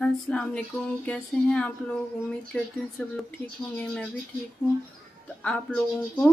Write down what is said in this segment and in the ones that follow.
अस्सलाम वालेकुम, कैसे हैं आप लोग? उम्मीद करती हूँ सब लोग ठीक होंगे, मैं भी ठीक हूँ। तो आप लोगों को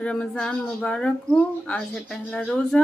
रमज़ान मुबारक हो। आज है पहला रोज़ा।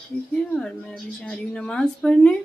ठीक है, और मैं अभी जा रही हूँ नमाज़ पढ़ने।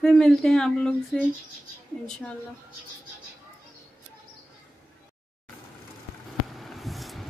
फिर मिलते हैं आप लोग से इन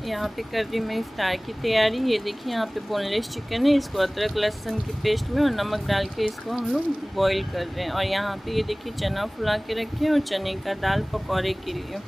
यहाँ पे कर रही मैं इफ्तार की तैयारी। ये देखिए यहाँ पे बोनलेस चिकन है। इसको अदरक लहसुन की पेस्ट में और नमक डाल के इसको हम लोग बॉईल कर रहे हैं। और यहाँ पे ये देखिए चना फुला के रखे हैं और चने का दाल पकौड़े के लिए।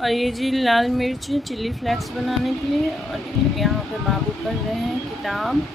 और ये जी लाल मिर्च है चिली फ्लेक्स बनाने के लिए। और यहाँ पे बाबू पढ़ रहे हैं किताब।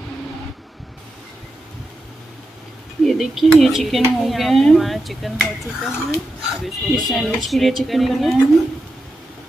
ये देखिए ये चिकन हो गया है। हमारा चिकन हो चुका है। अब इसको सैंडविच के लिए चिकन बनाया है।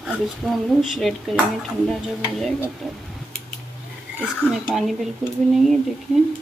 अब इसको हम लोग श्रेड करेंगे, ठंडा जब हो जाएगा तब। तो। इसमें पानी बिल्कुल भी नहीं है देखें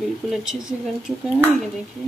बिल्कुल अच्छे से गल चुका है ये देखिए।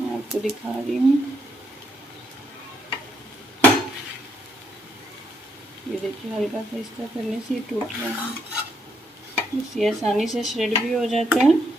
मैं आपको दिखा रही हूँ। ये देखिए, हल्का सा इस तरह करने से टूट रहा है। इससे आसानी से श्रेड भी हो जाता है।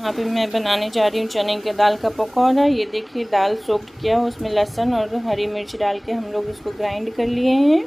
यहाँ पे मैं बनाने जा रही हूँ चने के दाल का पकौड़ा। ये देखिए, दाल सोक्ड किया हो उसमें लहसुन और हरी मिर्च डाल के हम लोग इसको ग्राइंड कर लिए हैं।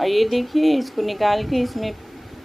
और ये देखिए, इसको निकाल के इसमें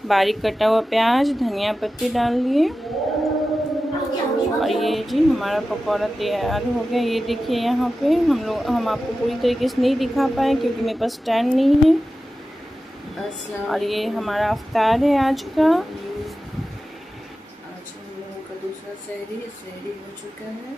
बारीक कटा हुआ प्याज, धनिया पत्ती डाल लिए। और ये जी, हमारा पकौड़ा तैयार हो गया। ये देखिए, यहाँ पे हम लोग, हम आपको पूरी तरीके से नहीं दिखा पाए क्योंकि मेरे पास स्टैंड नहीं है। और ये हमारा अवतार है आज का। दूसरा शहरी शहरी हो चुका है।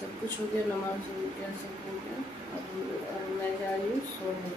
सब कुछ हो गया, नमाज़ हो गया, सब हो गया। अब अब मैं जा रही हूँ सोने।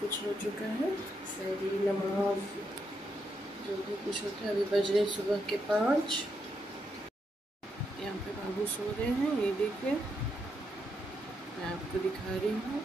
कुछ हो चुका है, शहरी, नमाज़, जो भी कुछ होता है। अभी बज रहे सुबह के पाँच। यहाँ पे बाबू सो रहे हैं, ये देखिए। मैं आपको दिखा रही हूँ।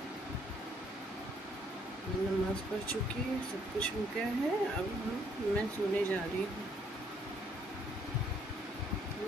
नमाज़ पढ़ चुकी है, सब कुछ हो गया है। अब हम, मैं सोने जा रही हूँ।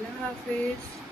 Love Hafiz.